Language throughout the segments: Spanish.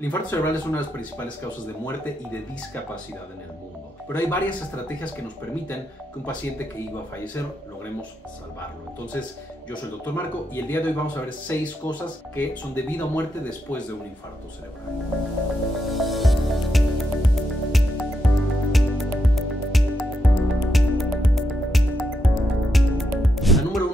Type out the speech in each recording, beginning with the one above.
El infarto cerebral es una de las principales causas de muerte y de discapacidad en el mundo. Pero hay varias estrategias que nos permiten que un paciente que iba a fallecer logremos salvarlo. Entonces, yo soy el doctor Marco y el día de hoy vamos a ver seis cosas que son de vida muerte después de un infarto cerebral.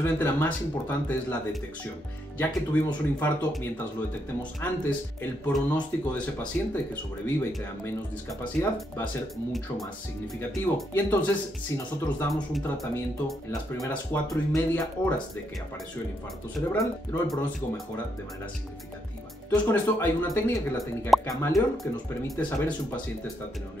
Posiblemente la más importante es la detección. Ya que tuvimos un infarto, mientras lo detectemos antes, el pronóstico de ese paciente que sobrevive y tenga menos discapacidad va a ser mucho más significativo. Y entonces, si nosotros damos un tratamiento en las primeras cuatro y media horas de que apareció el infarto cerebral, luego el pronóstico mejora de manera significativa. Entonces con esto hay una técnica que es la técnica camaleón que nos permite saber si un paciente está teniendo un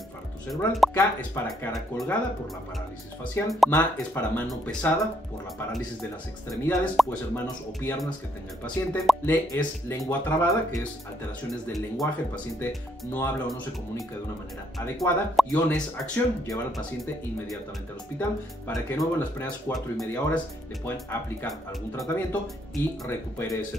infarto cerebral. K es para cara colgada por la parálisis facial. Ma es para mano pesada por la parálisis de las extremidades, puede ser manos o piernas que tenga el paciente. Le es lengua trabada, que es alteraciones del lenguaje, el paciente no habla o no se comunica de una manera adecuada. Y on es acción, llevar al paciente inmediatamente al hospital para que luego en las primeras cuatro y media horas le puedan aplicar algún tratamiento y recupere ese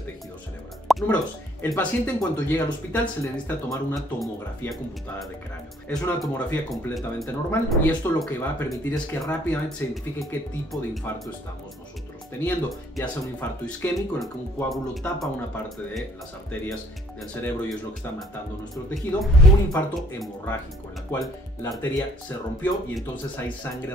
tejido cerebral. Número 2. El paciente en cuanto llega al hospital se le necesita tomar una tomografía computada de cráneo. Es una tomografía completamente normal y esto lo que va a permitir es que rápidamente se identifique qué tipo de infarto estamos nosotros teniendo, ya sea un infarto isquémico en el que un coágulo tapa una parte de las arterias del cerebro y es lo que está matando nuestro tejido, o un infarto hemorrágico en la cual la arteria se rompió y entonces hay sangre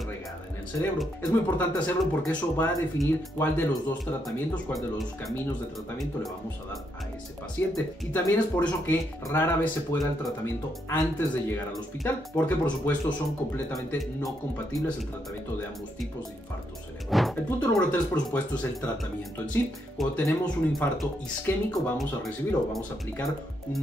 regada en cerebro. Es muy importante hacerlo porque eso va a definir cuál de los dos tratamientos, cuál de los caminos de tratamiento le vamos a dar a ese paciente. Y también es por eso que rara vez se puede dar el tratamiento antes de llegar al hospital, porque por supuesto son completamente no compatibles el tratamiento de ambos tipos de infarto cerebral. El punto número 3 por supuesto es el tratamiento en sí. Cuando tenemos un infarto isquémico vamos a recibir o vamos a aplicar un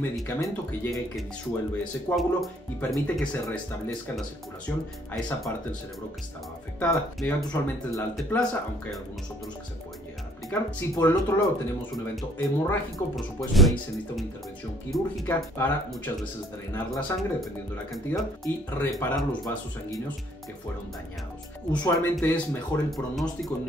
medicamento que llegue y que disuelve ese coágulo y permite que se restablezca la circulación a esa parte del cerebro que estaba afectada. Mediante usualmente es la alteplaza, aunque hay algunos otros que se pueden llegar a aplicar. Si por el otro lado tenemos un evento hemorrágico, por supuesto ahí se necesita una intervención quirúrgica para muchas veces drenar la sangre, dependiendo de la cantidad, y reparar los vasos sanguíneos que fueron dañados. Usualmente es mejor el pronóstico en un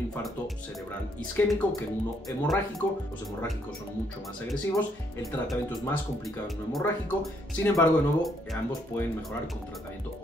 infarto cerebral isquémico que en uno hemorrágico. Los hemorrágicos son mucho más agresivos, el tratamiento es más complicado en un hemorrágico, sin embargo, de nuevo, ambos pueden mejorar con tratamiento.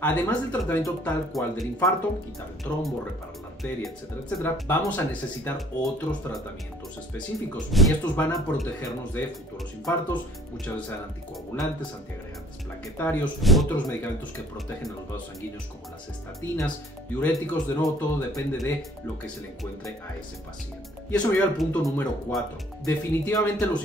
Además del tratamiento tal cual del infarto, quitar el trombo, reparar la arteria, etcétera, etcétera, vamos a necesitar otros tratamientos específicos. Y estos van a protegernos de futuros infartos, muchas veces anticoagulantes, antiagregantes plaquetarios, otros medicamentos que protegen a los vasos sanguíneos como las estatinas, diuréticos, de nuevo todo depende de lo que se le encuentre a ese paciente. Y eso me lleva al punto número 4. Definitivamente los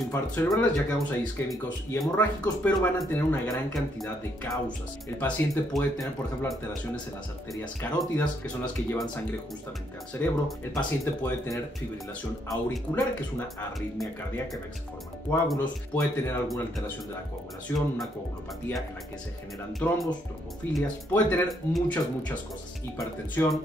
infartos cerebrales, ya quedamos ahí isquémicos y hemorrágicos, pero van a tener una gran cantidad de causas. El paciente puede tener, por ejemplo, alteraciones en las arterias carótidas, que son las que llevan sangre justamente al cerebro. El paciente puede tener fibrilación auricular, que es una arritmia cardíaca en la que se forman coágulos. Puede tener alguna alteración de la coagulación, una coagulopatía en la que se generan trombos, trombofilias. Puede tener muchas, muchas cosas, hipertensión,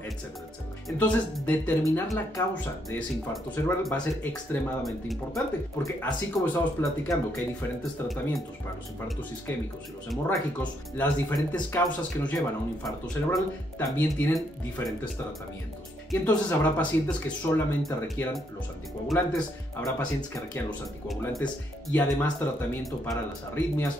etcétera, etcétera. Entonces, determinar la causa de ese infarto cerebral va a ser extremadamente importante, porque así como estamos platicando que hay diferentes tratamientos para los infartos isquémicos y los hemorrágicos, las diferentes causas que nos llevan a un infarto cerebral también tienen diferentes tratamientos. Y entonces habrá pacientes que solamente requieran los anticoagulantes, habrá pacientes que requieran los anticoagulantes y además tratamiento para las arritmias,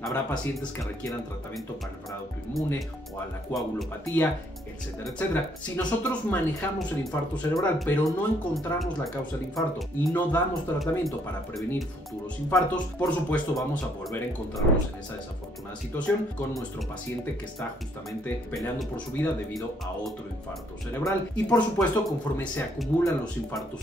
habrá pacientes que requieran tratamiento para el autoinmune a la coagulopatía, etcétera, etcétera. Si nosotros manejamos el infarto cerebral, pero no encontramos la causa del infarto y no damos tratamiento para prevenir futuros infartos, por supuesto vamos a volver a encontrarnos en esa desafortunada situación con nuestro paciente que está justamente peleando por su vida debido a otro infarto cerebral. Y por supuesto, conforme se acumulan los infartos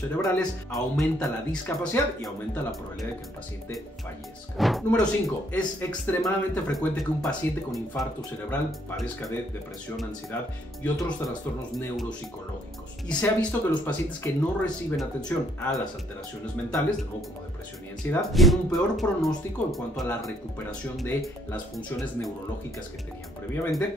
cerebrales, aumenta la discapacidad y aumenta la probabilidad de que el paciente fallezca. Número 5. Es extremadamente frecuente que un paciente con infarto cerebral padezca de depresión, ansiedad y otros trastornos neuropsicológicos. Y se ha visto que los pacientes que no reciben atención a las alteraciones mentales, de nuevo como depresión y ansiedad, tienen un peor pronóstico en cuanto a la recuperación de las funciones neurológicas que tenían previamente.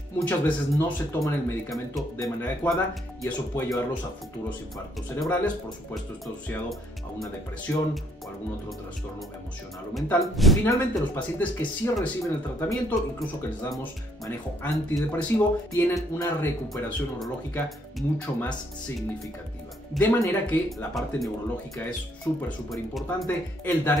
Muchas veces no se toman el medicamento de manera adecuada y eso puede llevarlos a futuros infartos cerebrales. Por supuesto, esto asociado a una depresión o algún otro trastorno emocional o mental. finalmente, los pacientes que sí reciben el tratamiento, incluso que les damos manejo antidepresivo, tienen una recuperación neurológica mucho más significativa. De manera que la parte neurológica es súper, súper importante. El dar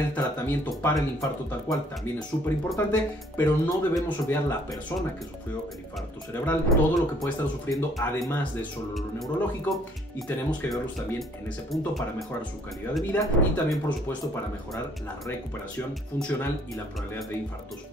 el tratamiento para el infarto tal cual también es súper importante, pero no debemos olvidar la persona que sufrió el infarto cerebral, todo lo que puede estar sufriendo además de solo lo neurológico y tenemos que verlos también en ese punto para mejorar su calidad de vida y también por supuesto para mejorar la recuperación funcional y la probabilidad de infartos.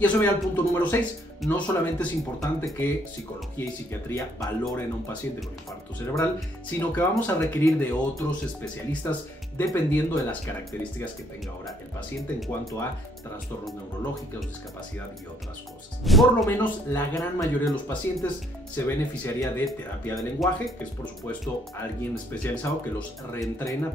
Y eso viene al punto número 6. No solamente es importante que psicología y psiquiatría valoren a un paciente con infarto cerebral, sino que vamos a requerir de otros especialistas dependiendo de las características que tenga ahora el paciente en cuanto a trastornos neurológicos, discapacidad y otras cosas. Por lo menos la gran mayoría de los pacientes se beneficiaría de terapia de lenguaje, que es por supuesto alguien especializado que los reentrena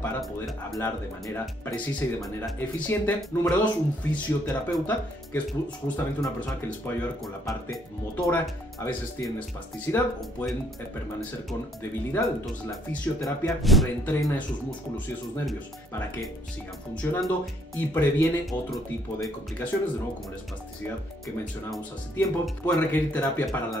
para poder hablar de manera precisa y de manera eficiente. Número dos, un fisioterapeuta, que es justamente una persona que les puede ayudar con la parte motora. A veces tienen espasticidad o pueden eh, permanecer con debilidad, entonces la fisioterapia reentrena esos músculos y esos nervios para que sigan funcionando y previene otro tipo de complicaciones, de nuevo como la espasticidad que mencionábamos hace tiempo. Pueden requerir terapia para la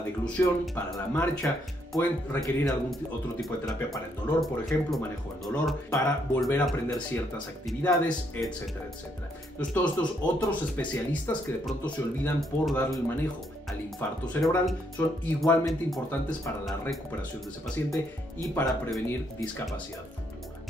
deglución, para la marcha, pueden requerir algún otro tipo de terapia para el dolor, por ejemplo, manejo del dolor, para volver a aprender ciertas actividades, etcétera, etcétera. Entonces, todos estos otros especialistas que de pronto se olvidan por darle el manejo al infarto cerebral son igualmente importantes para la recuperación de ese paciente y para prevenir discapacidad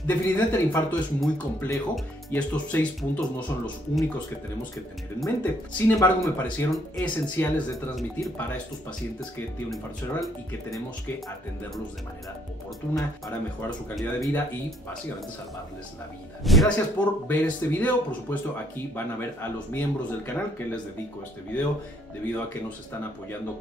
Definitivamente el infarto es muy complejo y estos seis puntos no son los únicos que tenemos que tener en mente. Sin embargo, me parecieron esenciales de transmitir para estos pacientes que tienen un infarto cerebral y que tenemos que atenderlos de manera oportuna para mejorar su calidad de vida y básicamente salvarles la vida. Gracias por ver este video. Por supuesto, aquí van a ver a los miembros del canal que les dedico este video debido a que nos están apoyando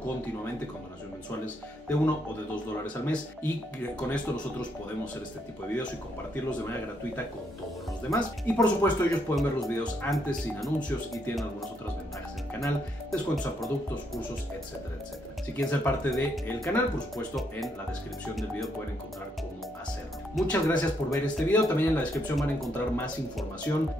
continuamente con donaciones mensuales de uno o de dos dólares al mes y con esto nosotros podemos hacer este tipo de videos y compartirlos de manera gratuita con todos los demás y por supuesto ellos pueden ver los videos antes sin anuncios y tienen algunas otras ventajas del canal, descuentos a productos, cursos, etcétera, etcétera. Si quieren ser parte del canal, por supuesto en la descripción del video pueden encontrar cómo hacerlo. Muchas gracias por ver este video, también en la descripción van a encontrar más información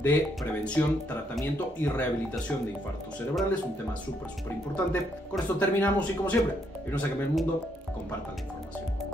de prevención, tratamiento y rehabilitación de infartos cerebrales, un tema súper súper importante. Con esto terminamos y como siempre, y no se cambie el mundo, compartan la información.